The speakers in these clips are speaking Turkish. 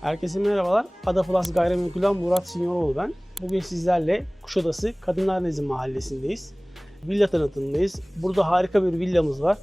Herkese merhabalar. Ada Plus Gayrimenkul'den Murat Sinyoroğlu ben. Bugün sizlerle Kuşadası Kadınlar Nezi Mahallesi'ndeyiz. Villa tanıtımındayız. Burada harika bir villamız var.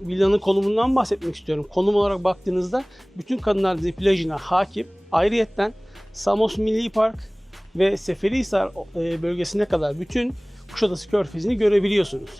Villanın konumundan bahsetmek istiyorum. Konum olarak baktığınızda bütün Kadınlar Nezi plajına hakim. Ayrıyetten Samos Milli Park ve Seferihisar e, bölgesine kadar bütün Kuşadası Körfezi'ni görebiliyorsunuz.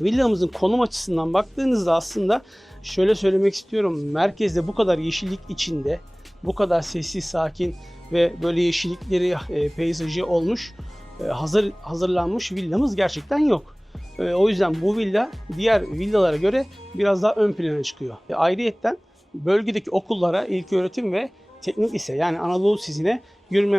Villamızın konum açısından baktığınızda aslında şöyle söylemek istiyorum. Merkezde bu kadar yeşillik içinde, bu kadar sessiz, sakin ve böyle yeşillikleri, e, peyzajı olmuş, e, hazır hazırlanmış villamız gerçekten yok. E, o yüzden bu villa diğer villalara göre biraz daha ön plana çıkıyor. E, ayrıyetten bölgedeki okullara ilköğretim ve teknik lise yani Anadolu Sizi'ne yürüme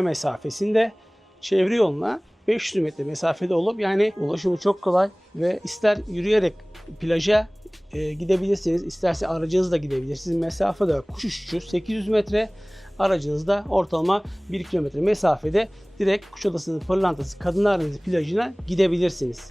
mesafesinde çevre yoluna 500 metre mesafede olup yani ulaşımı çok kolay ve ister yürüyerek plaja e, gidebilirsiniz, isterse aracınızla gidebilirsiniz. Mesafe de kuş uçuşu 800 metre, aracınızda ortalama 1 kilometre mesafede direkt Kuşadası'nın Pırlantası Kadınlar plajına gidebilirsiniz.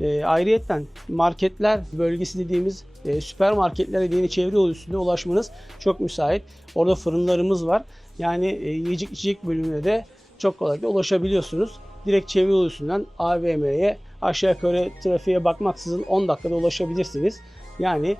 E, ayrıyetten marketler bölgesi dediğimiz e, süpermarketlere yeni çevre yolu üstünde ulaşmanız çok müsait. Orada fırınlarımız var. Yani e, yiyecek içecek bölümüne de çok kolaylıkla ulaşabiliyorsunuz. Direkt çevre yolu üstünden AVM'ye aşağı yukarı trafiğe bakmaksızın 10 dakikada ulaşabilirsiniz. Yani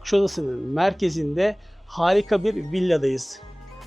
Kuşadası'nın merkezinde harika bir villadayız.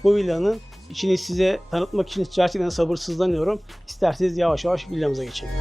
Bu villanın içini size tanıtmak için gerçekten sabırsızlanıyorum. İsterseniz yavaş yavaş villamıza geçelim.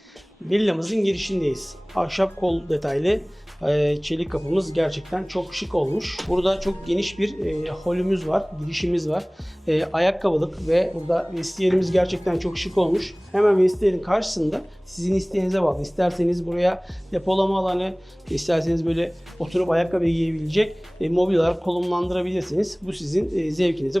Villamızın girişindeyiz. Ahşap kol detaylı e, çelik kapımız gerçekten çok şık olmuş. Burada çok geniş bir e, holümüz var, girişimiz var. E, ayakkabılık ve burada vestiyerimiz gerçekten çok şık olmuş. Hemen vestiyerin karşısında sizin isteğinize bağlı. İsterseniz buraya depolama alanı, isterseniz böyle oturup ayakkabı giyebilecek e, mobilyalar konumlandırabilirsiniz. Bu sizin e, zevkinize,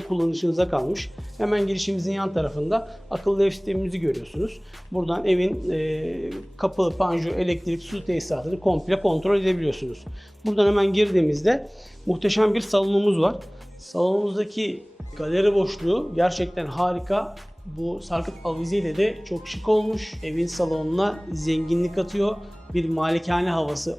kullanışınıza kalmış. Hemen girişimizin yan tarafında akıllı ev sistemimizi görüyorsunuz. Buradan evin e, kapı, panjur, elektrik, su tesisatını komple kontrol edebiliyorsunuz. Buradan hemen girdiğimizde muhteşem bir salonumuz var. Salonumuzdaki galeri boşluğu gerçekten harika. Bu sarkıt avizeyle de çok şık olmuş. Evin salonuna zenginlik katıyor. Bir malikane havası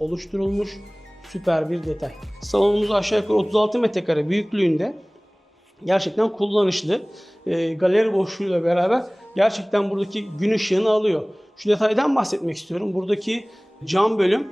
oluşturulmuş. Süper bir detay. Salonumuz aşağı yukarı 36 metrekare büyüklüğünde. Gerçekten kullanışlı. E, galeri boşluğuyla beraber gerçekten buradaki gün ışığını alıyor. Şu detaydan bahsetmek istiyorum. Buradaki cam bölüm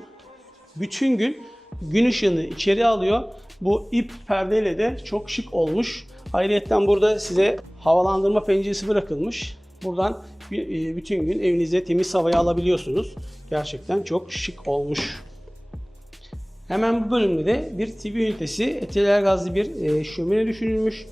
bütün gün gün ışığını içeri alıyor. Bu ip perdeyle de çok şık olmuş. Ayrıca burada size havalandırma penceresi bırakılmış. Buradan e, bütün gün evinize temiz havayı alabiliyorsunuz. Gerçekten çok şık olmuş. Hemen bu bölümde de bir TV ünitesi, etiler gazlı bir e, şömine düşünülmüş.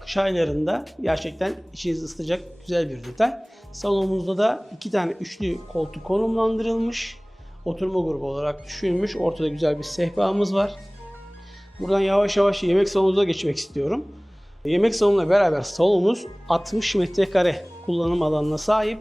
Kış aylarında gerçekten içinizi ısıtacak güzel bir detay. Salonumuzda da iki tane üçlü koltuk konumlandırılmış. Oturma grubu olarak düşünülmüş. Ortada güzel bir sehpamız var. Buradan yavaş yavaş yemek salonumuza geçmek istiyorum. Yemek salonuyla beraber salonumuz 60 metrekare kullanım alanına sahip.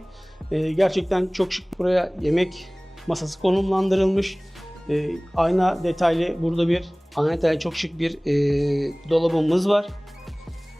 Ee, gerçekten çok şık buraya yemek masası konumlandırılmış. Ee, ayna detaylı burada bir ayna detaylı çok şık bir e, dolabımız var.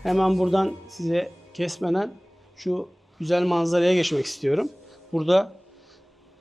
Hemen buradan size kesmeden şu güzel manzaraya geçmek istiyorum. Burada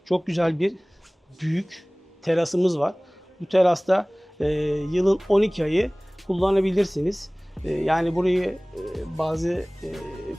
çok güzel bir büyük terasımız var. Bu terasta e, yılın 12 ayı kullanabilirsiniz. E, yani burayı e, bazı e,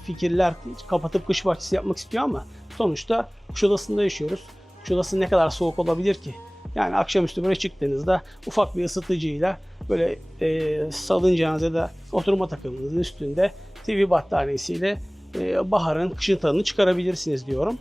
fikirler kapatıp kış bahçesi yapmak istiyor ama sonuçta Kuşadası'nda yaşıyoruz. Kuşadası ne kadar soğuk olabilir ki? Yani akşamüstü buraya çıktığınızda ufak bir ısıtıcıyla böyle e, salıncağınıza da oturma takımınızın üstünde TV battaniyesiyle e, baharın kışın tadını çıkarabilirsiniz diyorum.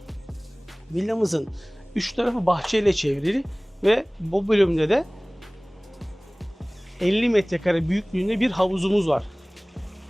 Villamızın üç tarafı bahçeyle çevrili ve bu bölümde de 50 metrekare büyüklüğünde bir havuzumuz var.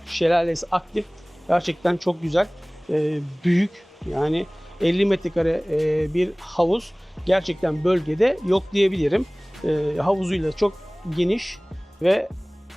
Şelalesi aktif. Gerçekten çok güzel. E, büyük. Yani 50 metrekare e, bir havuz gerçekten bölgede yok diyebilirim. E, havuzuyla çok geniş ve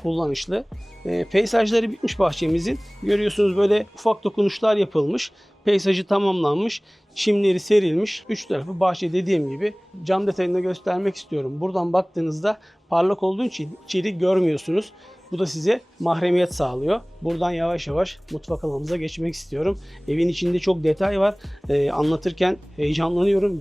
kullanışlı. E, peyzajları bitmiş bahçemizin. Görüyorsunuz böyle ufak dokunuşlar yapılmış. Peyzajı tamamlanmış. Çimleri serilmiş. Üç tarafı bahçe dediğim gibi. Cam detayını göstermek istiyorum. Buradan baktığınızda parlak olduğu için içeri görmüyorsunuz. Bu da size mahremiyet sağlıyor. Buradan yavaş yavaş mutfak alanımıza geçmek istiyorum. Evin içinde çok detay var. Ee, anlatırken heyecanlanıyorum.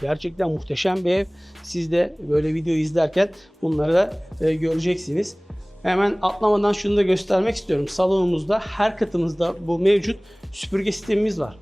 Gerçekten muhteşem bir ev. Siz de böyle video izlerken bunları da e, göreceksiniz. Hemen atlamadan şunu da göstermek istiyorum. Salonumuzda her katımızda bu mevcut süpürge sistemimiz var.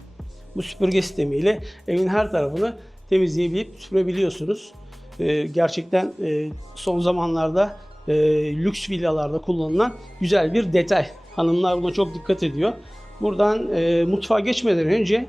Bu süpürge sistemiyle evin her tarafını temizleyebilip süpürebiliyorsunuz. Ee, gerçekten e, son zamanlarda e, lüks villalarda kullanılan güzel bir detay. Hanımlar buna çok dikkat ediyor. Buradan e, mutfağa geçmeden önce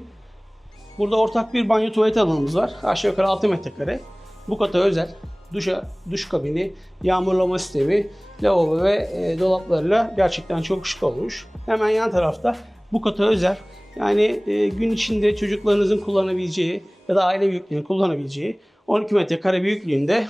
burada ortak bir banyo tuvalet alanımız var. Aşağı yukarı 6 metrekare. Bu kata özel duşa, duş kabini, yağmurlama sistemi, lavabo ve e, dolaplarıyla gerçekten çok şık olmuş. Hemen yan tarafta bu kata özel yani e, gün içinde çocuklarınızın kullanabileceği ya da aile büyüklerinin kullanabileceği 12 metrekare büyüklüğünde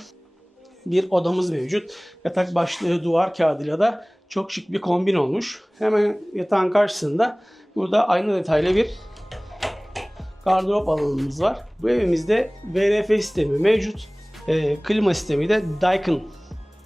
bir odamız mevcut. Yatak başlığı duvar kağıdıyla da çok şık bir kombin olmuş. Hemen yatağın karşısında burada aynı detaylı bir gardırop alanımız var. Bu evimizde VRF sistemi mevcut. E, klima sistemi de Daikin,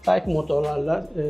Daikin motorlarla e,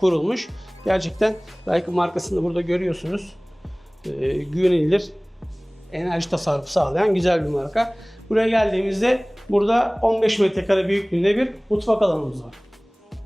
kurulmuş. Gerçekten Daikin markasını da burada görüyorsunuz. E, güvenilir enerji tasarrufu sağlayan güzel bir marka. Buraya geldiğimizde burada 15 metrekare büyüklüğünde bir mutfak alanımız var.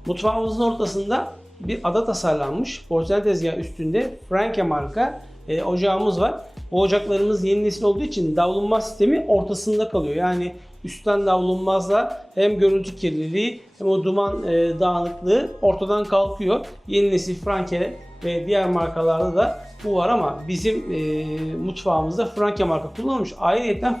Mutfağımızın ortasında bir ada tasarlanmış. Porselen tezgah üstünde Franke marka e, ocağımız var. Bu ocaklarımız yeni nesil olduğu için davlumbaz sistemi ortasında kalıyor. Yani üstten davlumbazla hem görüntü kirliliği hem o duman e, dağınıklığı ortadan kalkıyor. Yeni nesil Franke ve diğer markalarda da bu var ama bizim e, mutfağımızda Franke marka kullanılmış. Ayrıca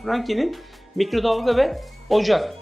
Franke'nin mikrodalga ve ocak.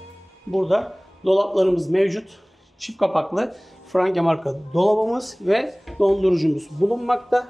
Burada dolaplarımız mevcut. Çift kapaklı Franke marka dolabımız ve dondurucumuz bulunmakta.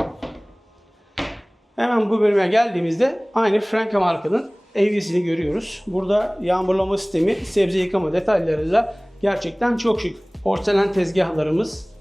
Hemen bu bölüme geldiğimizde aynı Franke markanın evyesini görüyoruz. Burada yağmurlama sistemi, sebze yıkama detaylarıyla gerçekten çok şık. Porselen tezgahlarımız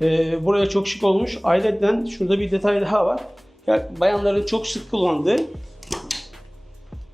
e, buraya çok şık olmuş. Ayrıca şurada bir detay daha var. Ya, bayanların çok sık kullandığı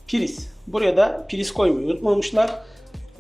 priz. Buraya da priz koymayı unutmamışlar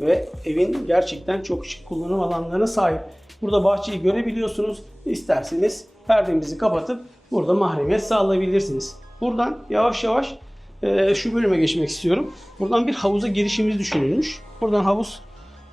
ve evin gerçekten çok şık kullanım alanlarına sahip. Burada bahçeyi görebiliyorsunuz. İsterseniz perdemizi kapatıp burada mahremiyet sağlayabilirsiniz. Buradan yavaş yavaş e, şu bölüme geçmek istiyorum. Buradan bir havuza girişimiz düşünülmüş. Buradan havuz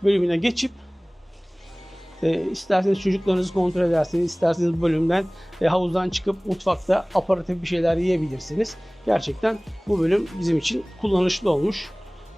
bölümüne geçip e, isterseniz çocuklarınızı kontrol edersiniz, isterseniz bölümden e, havuzdan çıkıp mutfakta aparatif bir şeyler yiyebilirsiniz. Gerçekten bu bölüm bizim için kullanışlı olmuş.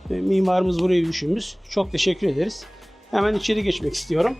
E, mimarımız burayı düşünmüş. Çok teşekkür ederiz. Hemen içeri geçmek istiyorum.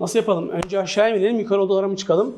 Nasıl yapalım? Önce aşağıya mı inelim, yukarı odalara mı çıkalım?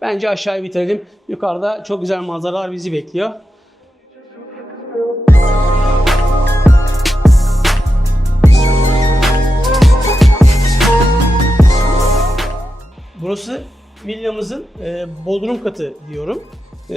Bence aşağıya bitirelim. Yukarıda çok güzel manzaralar bizi bekliyor. Burası villamızın e, bodrum katı diyorum. E,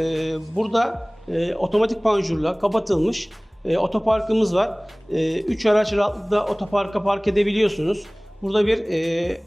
burada e, otomatik panjurla kapatılmış e, otoparkımız var. 3 araç rahatlıkla otoparka park edebiliyorsunuz. Burada bir e,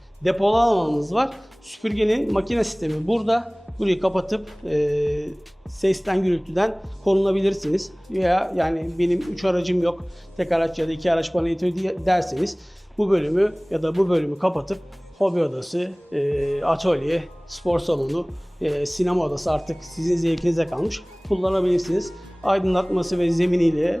depolu alanımız var. Süpürgenin makine sistemi burada. Burayı kapatıp e, sesten gürültüden korunabilirsiniz. Veya yani benim 3 aracım yok, tek araç ya da 2 araç bana diye- derseniz bu bölümü ya da bu bölümü kapatıp hobi odası, e, atölye, spor salonu, e, sinema odası artık sizin zevkinize kalmış kullanabilirsiniz. Aydınlatması ve zeminiyle,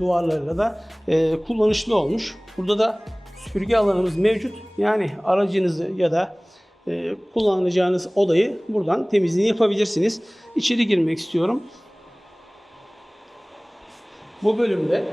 duvarlarıyla da e, kullanışlı olmuş. Burada da süpürge alanımız mevcut. Yani aracınızı ya da e, kullanacağınız odayı buradan temizliğini yapabilirsiniz. İçeri girmek istiyorum. Bu bölümde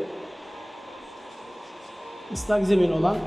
ıslak zemin olan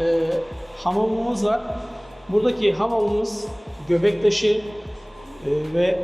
e, hamamımız var. Buradaki hamamımız göbek taşı e, ve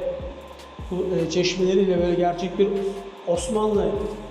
bu e, çeşmeleriyle böyle gerçek bir Osmanlı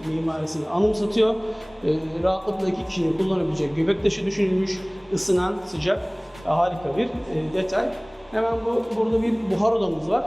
mimarisini anımsatıyor. E, rahatlıkla iki kişinin kullanabileceği göbek taşı düşünülmüş, ısınan, sıcak, harika bir detay. Hemen bu burada bir buhar odamız var.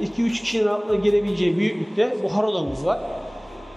2-3 kişinin rahatlıkla girebileceği büyüklükte buhar odamız var.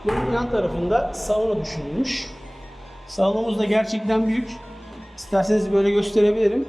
Bunun yan tarafında sauna düşünülmüş. Salonumuz da gerçekten büyük. İsterseniz böyle gösterebilirim.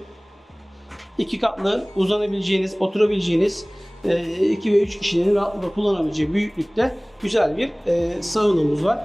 İki katlı uzanabileceğiniz, oturabileceğiniz 2 ve 3 kişinin rahatlıkla kullanabileceği büyüklükte güzel bir e, saunamız var.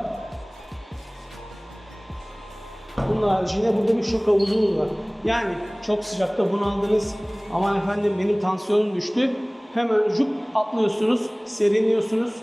Bunun haricinde burada bir şok havuzumuz var. Yani çok sıcakta bunaldınız. Aman efendim benim tansiyonum düştü. Hemen jup atlıyorsunuz, serinliyorsunuz.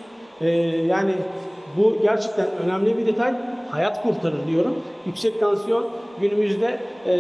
Ee, yani bu gerçekten önemli bir detay. Hayat kurtarır diyorum. Yüksek tansiyon günümüzde e,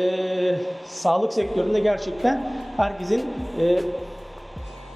sağlık sektöründe gerçekten herkesin e,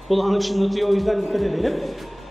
kulağını çınlatıyor. O yüzden dikkat edelim.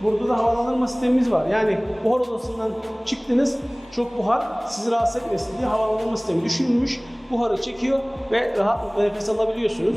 Burada da havalandırma sistemimiz var. Yani buhar odasından çıktınız, çok buhar sizi rahatsız etmesin diye havalandırma sistemi düşünülmüş. Buharı çekiyor ve rahatlıkla nefes alabiliyorsunuz.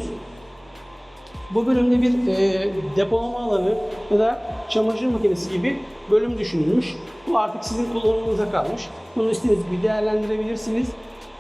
Bu bölümde bir e, depolama alanı ya da çamaşır makinesi gibi bölüm düşünülmüş. Bu artık sizin kullanımınıza kalmış. Bunu istediğiniz gibi değerlendirebilirsiniz.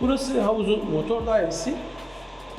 Burası havuzun motor dairesi.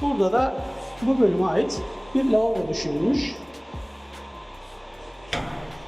Burada da bu bölüme ait bir lavabo düşünülmüş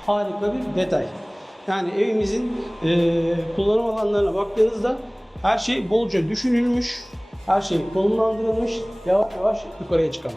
harika bir detay. Yani evimizin e, kullanım alanlarına baktığınızda her şey bolca düşünülmüş, her şey konumlandırılmış. Yavaş yavaş yukarıya çıkalım.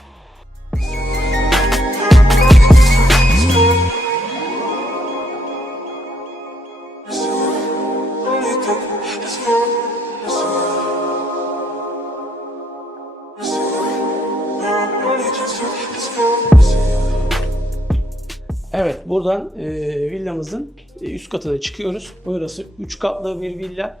Evet, buradan e, villamızın e, üst katına çıkıyoruz. Burası 3 katlı bir villa.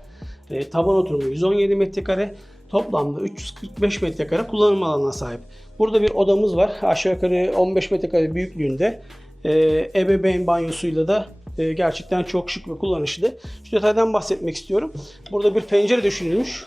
E, taban oturumu 117 metrekare. Toplamda 345 metrekare kullanım alanına sahip. Burada bir odamız var. Aşağı yukarı 15 metrekare büyüklüğünde. E, ebeveyn banyosuyla da e, gerçekten çok şık ve kullanışlı. Şu detaydan bahsetmek istiyorum. Burada bir pencere düşünülmüş.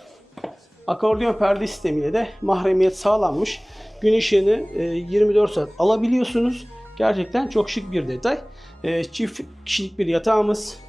Akordeon perde sistemiyle de mahremiyet sağlanmış. Gün ışığını e, 24 saat alabiliyorsunuz. Gerçekten çok şık bir detay. E, çift kişilik bir yatağımız.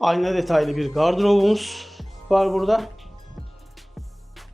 Ayna detaylı bir gardırobumuz var burada.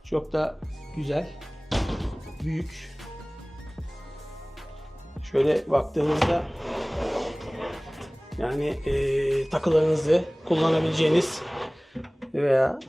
Çok da güzel. Büyük. Şöyle baktığımızda yani e, takılarınızı kullanabileceğiniz veya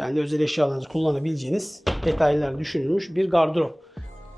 kendi özel eşyalarınızı kullanabileceğiniz detaylar düşünülmüş bir gardırop.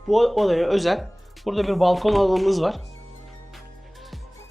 Bu odaya özel. Burada bir balkon alanımız var.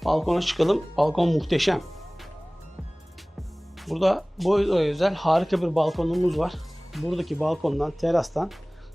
Balkona çıkalım. Balkon muhteşem. Burada bu odaya özel harika bir balkonumuz var. Buradaki balkondan, terastan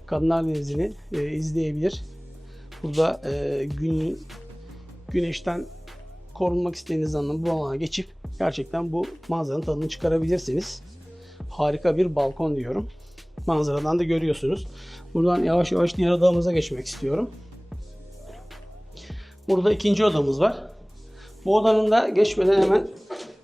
Kadınlar Denizi'ni e, izleyebilir. Burada e, gün güneşten korunmak istediğiniz zaman bu alana geçip gerçekten bu manzaranın tadını çıkarabilirsiniz. Harika bir balkon diyorum. Manzaradan da görüyorsunuz. Buradan yavaş yavaş diğer odamıza geçmek istiyorum. Burada ikinci odamız var. Bu odanın da geçmeden hemen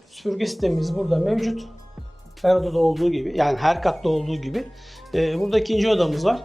süpürge sistemimiz burada mevcut. Her odada olduğu gibi yani her katta olduğu gibi. Ee, burada ikinci odamız var.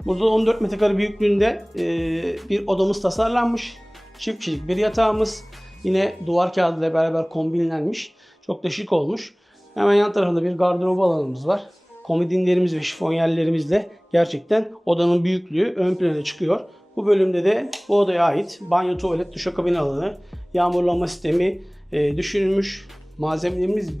Burada 14 metrekare büyüklüğünde e, bir odamız tasarlanmış. Çift kişilik bir yatağımız. Yine duvar kağıdı ile beraber kombinlenmiş. Çok da şık olmuş. Hemen yan tarafında bir gardırop alanımız var. Komodinlerimiz ve şifonyerlerimizle gerçekten odanın büyüklüğü ön plana çıkıyor. Bu bölümde de bu odaya ait banyo, tuvalet, duşakabin alanı, yağmurlama sistemi e, düşünülmüş. Malzemelerimiz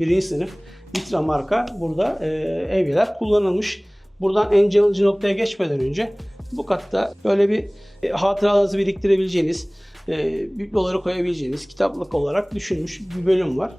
birinci sınıf Vitra marka burada e, evyeler kullanılmış. Buradan en can alıcı noktaya geçmeden önce bu katta böyle bir e, hatıralarınızı biriktirebileceğiniz, e, bibloları koyabileceğiniz kitaplık olarak düşünülmüş bir bölüm var.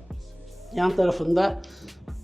Yan tarafında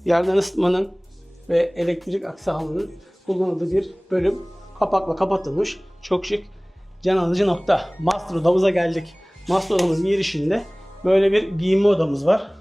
yerden ısıtmanın ve elektrik aksamının kullanıldığı bir bölüm. Kapakla kapatılmış. Çok şık. Can alıcı nokta. Master odamıza geldik. Master odamızın girişinde böyle bir giyinme odamız var.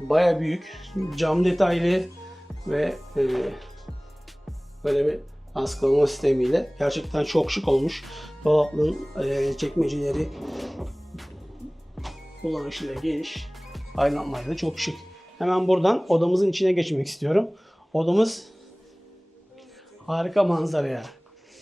Baya büyük. Cam detaylı ve e, böyle bir askalama sistemiyle gerçekten çok şık olmuş. Dolapların e, çekmeceleri kullanışlı ve geniş. Aydınlatmayla da çok şık. Hemen buradan odamızın içine geçmek istiyorum. Odamız harika manzaraya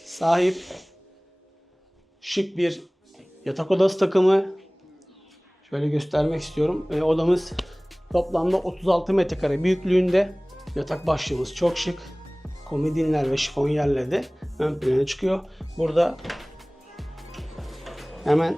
sahip. Şık bir yatak odası takımı. Şöyle göstermek istiyorum. E, odamız toplamda 36 metrekare büyüklüğünde. Yatak başlığımız çok şık. Komodinler ve şifonyerler de ön plana çıkıyor. Burada hemen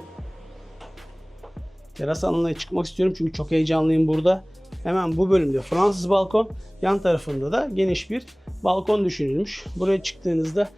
teras alanına çıkmak istiyorum çünkü çok heyecanlıyım burada. Hemen bu bölümde Fransız balkon, yan tarafında da geniş bir balkon düşünülmüş. Buraya çıktığınızda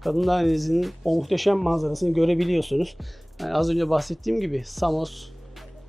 Kadınlar Denizi'nin o muhteşem manzarasını görebiliyorsunuz. Yani az önce bahsettiğim gibi Samos,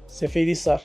Seferihisar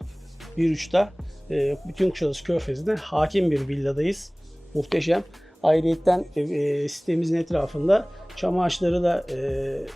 bir uçta e, bütün Kuşadası Körfezi'nde hakim bir villadayız. Muhteşem. Ayrıyeten e, e, sitemizin etrafında çam ağaçları da e,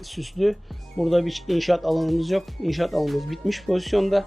süslü. Burada bir inşaat alanımız yok. İnşaat alanımız bitmiş pozisyonda.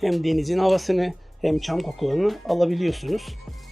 Hem denizin havasını hem çam kokularını alabiliyorsunuz.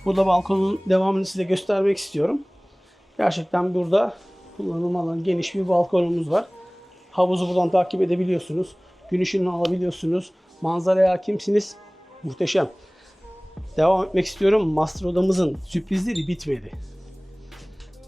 Burada balkonun devamını size göstermek istiyorum. Gerçekten burada kullanım alanı geniş bir balkonumuz var. Havuzu buradan takip edebiliyorsunuz. Gün ışığını alabiliyorsunuz. Manzaraya hakimsiniz. Muhteşem. Devam etmek istiyorum. Master odamızın sürprizleri bitmedi.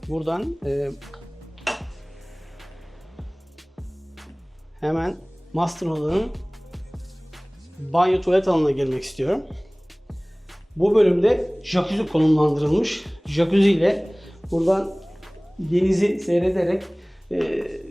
Buradan e, hemen master odanın banyo tuvalet alanına girmek istiyorum. Bu bölümde jacuzzi konumlandırılmış. Jacuzzi ile buradan denizi seyrederek e,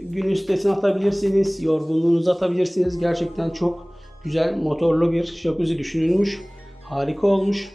gün üstesine atabilirsiniz, yorgunluğunuzu atabilirsiniz. Gerçekten çok güzel motorlu bir jacuzzi düşünülmüş. Harika olmuş.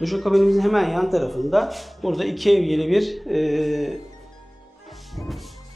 Duşakabinimizin hemen yan tarafında burada iki evyeli bir e,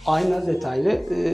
ayna detaylı e,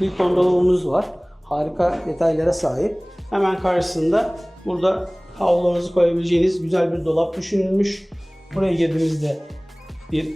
Hilton dolabımız var. Harika detaylara sahip. Hemen karşısında burada havlularınızı koyabileceğiniz güzel bir dolap düşünülmüş. Buraya girdiğimizde bir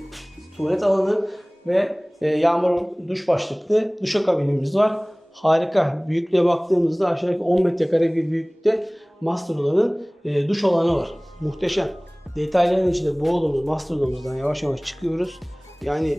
tuvalet alanı ve e, yağmur duş başlıklı duşakabinimiz var. Harika. Büyüklüğe baktığımızda aşağı yukarı 10 metrekare bir büyüklükte master odanın e, duş alanı var. Muhteşem. Detayların içinde boğulduğumuz master odamızdan yavaş yavaş çıkıyoruz. Yani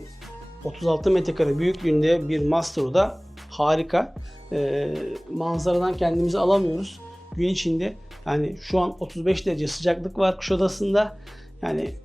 36 metrekare büyüklüğünde bir master oda harika. E, manzaradan kendimizi alamıyoruz. Gün içinde yani şu an 35 derece sıcaklık var Kuşadası'nda. Yani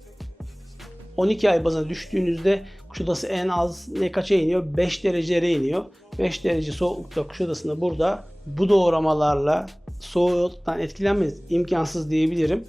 12 ay bazına düştüğünüzde Kuşadası en az ne kaça iniyor? 5 derecelere iniyor. 5 derece soğuklukta Kuşadası'nda burada bu doğramalarla soğuktan etkilenmeniz imkansız diyebilirim.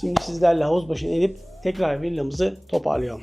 Şimdi sizlerle havuz başına inip tekrar villamızı toparlayalım.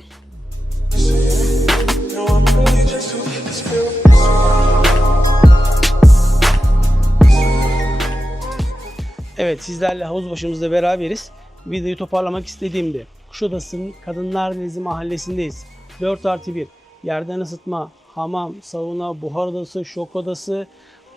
Evet sizlerle havuz başımızda beraberiz. Videoyu toparlamak istediğimde Kuşadası'nın Kadınlar Denizi mahallesindeyiz. 4 artı 1. Yerden ısıtma, hamam, sauna, buhar odası, şok odası,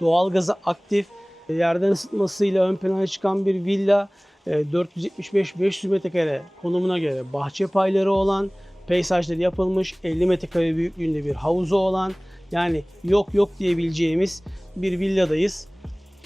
doğalgazı aktif. Yerden ısıtmasıyla ön plana çıkan bir villa. e, 475-500 metrekare konumuna göre bahçe payları olan, peyzajları yapılmış, 50 metrekare büyüklüğünde bir havuzu olan, yani yok yok diyebileceğimiz bir villadayız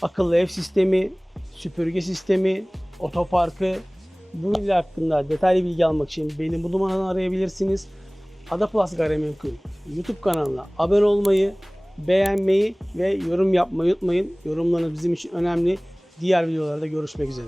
akıllı ev sistemi, süpürge sistemi, otoparkı bu villa hakkında detaylı bilgi almak için beni bu numaradan arayabilirsiniz. Ada Plus Gayrimenkul YouTube kanalına abone olmayı, beğenmeyi ve yorum yapmayı unutmayın. Yorumlarınız bizim için önemli. Diğer videolarda görüşmek üzere.